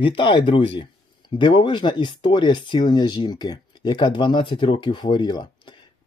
Вітаю, друзі! Дивовижна історія зцілення жінки, яка 12 років хворіла.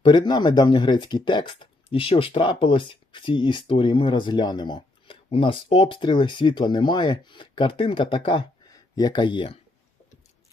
Перед нами давньогрецький текст, і що ж трапилось в цій історії, ми розглянемо. У нас обстріли, світла немає, картинка така, яка є.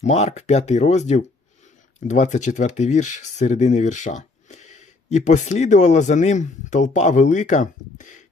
Марк, 5 розділ, 24 вірш з середини вірша. І послідувала за ним толпа велика,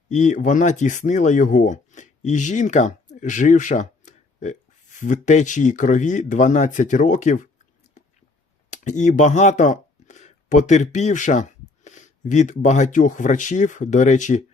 і вона тіснила його. І жінка, живша в течії крові 12 років, і багато потерпівша від багатьох врачів, до речі,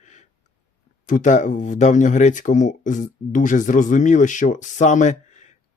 тут в давньогрецькому дуже зрозуміло, що саме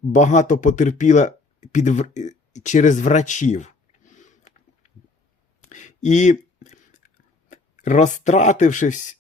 багато потерпіла під, через врачів. І розтратившись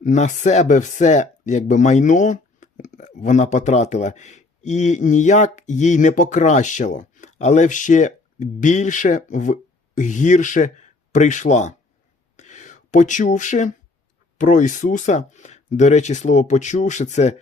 на себе все якби майно, вона потратила, і ніяк їй не покращило, але ще більше в гірше прийшла. Почувши про Ісуса, до речі, слово почувши, це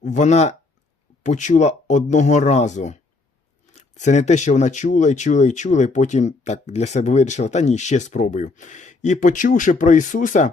вона почула одного разу. Це не те, що вона чула і чула і чула, і потім так для себе вирішила, та ні, ще спробую. І почувши про Ісуса,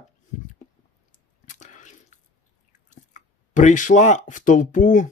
прийшла в толпу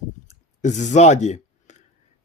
ззаді,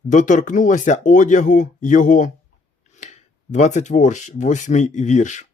доторкнулася одягу його. 28 вірш.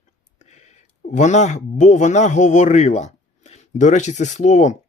Вона, бо вона говорила. До речі, це слово,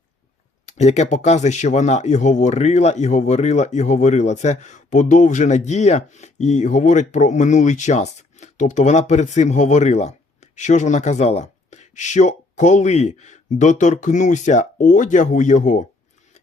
яке показує, що вона і говорила, і говорила, і говорила. Це подовжена дія і говорить про минулий час. Тобто вона перед цим говорила. Що ж вона казала? Що коли доторкнуся одягу його,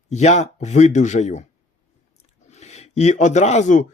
я видужаю. І одразу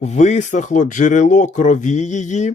висохло джерело крові її,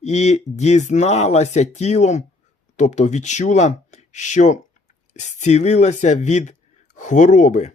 і дізналася тілом, тобто відчула, що зцілилася від хвороби.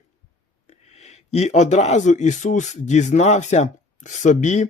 І одразу Ісус дізнався в собі,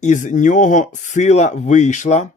із нього сила вийшла,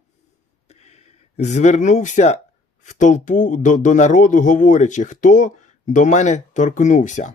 звернувся в толпу до, до народу, говорячи, хто до мене торкнувся.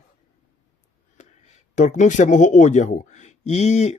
Торкнувся мого одягу. І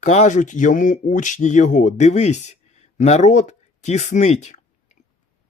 кажуть йому учні його: Дивись, народ тіснить,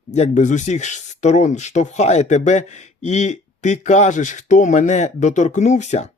якби з усіх сторон штовхає тебе, і ти кажеш, хто мене доторкнувся.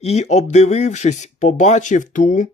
І, обдивившись, побачив ту,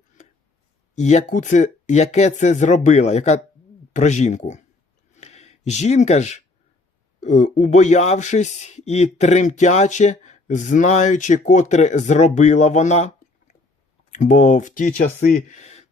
яку це, яке це зробила, яка про жінку. Жінка ж, убоявшись і тремтяче, знаючи, котре зробила вона, бо в ті часи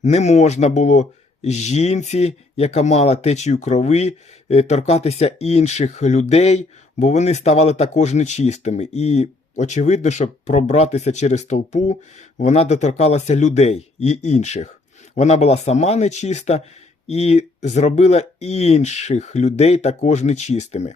не можна було жінці, яка мала течію крови, е, торкатися інших людей, бо вони ставали також нечистими. І очевидно, щоб пробратися через толпу, вона доторкалася людей і інших. Вона була сама нечиста і зробила інших людей також нечистими.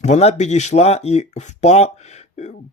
Вона підійшла і впа,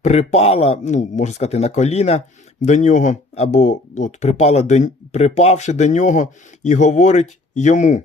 припала, ну, можна сказати, на коліна до нього, або от, припала до, припавши до нього, і говорить йому.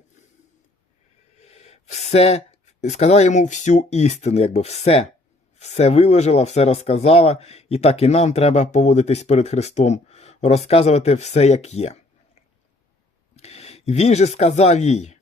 Все, сказала йому всю істину, якби все. Все виложила, все розказала, і так і нам треба поводитись перед Христом, розказувати все, як є. Він же сказав їй: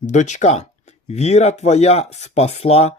Дочка, віра твоя спасла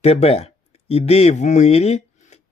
тебе. Іди в мирі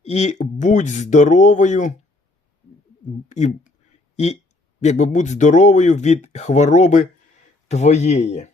і будь здоровою, і, і якби будь здоровою від хвороби твоєї.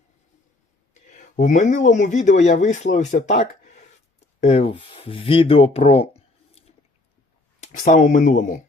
В минулому відео я висловився так, е, в відео про в самому минулому,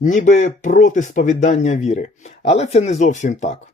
ніби проти сповідання віри. Але це не зовсім так.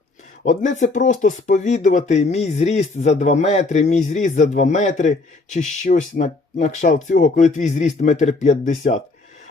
Одне це просто сповідувати мій зріст за 2 метри, мій зріст за 2 метри, чи щось на, на кшалт цього, коли твій зріст метр 50.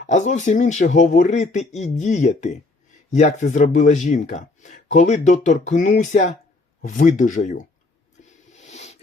А зовсім інше говорити і діяти, як це зробила жінка. Коли доторкнуся, видужаю.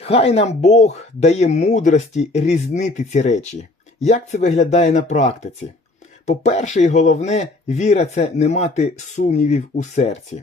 Хай нам Бог дає мудрості різнити ці речі. Як це виглядає на практиці? По-перше, і головне, віра це не мати сумнівів у серці.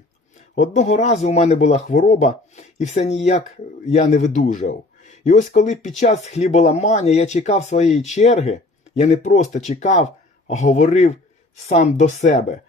Одного разу у мене була хвороба, і все ніяк я не видужав. І ось коли під час хліболамання я чекав своєї черги, я не просто чекав, а говорив сам до себе.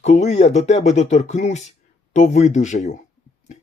Коли я до тебе доторкнусь, то видужаю.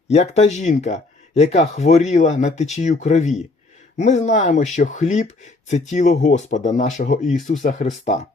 Як та жінка, яка хворіла на течію крові. Ми знаємо, що хліб це тіло Господа нашого Ісуса Христа.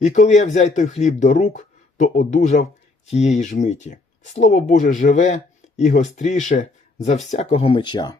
І коли я взяв той хліб до рук, то одужав тієї ж миті. Слово Боже живе і гостріше за всякого меча.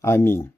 Амінь.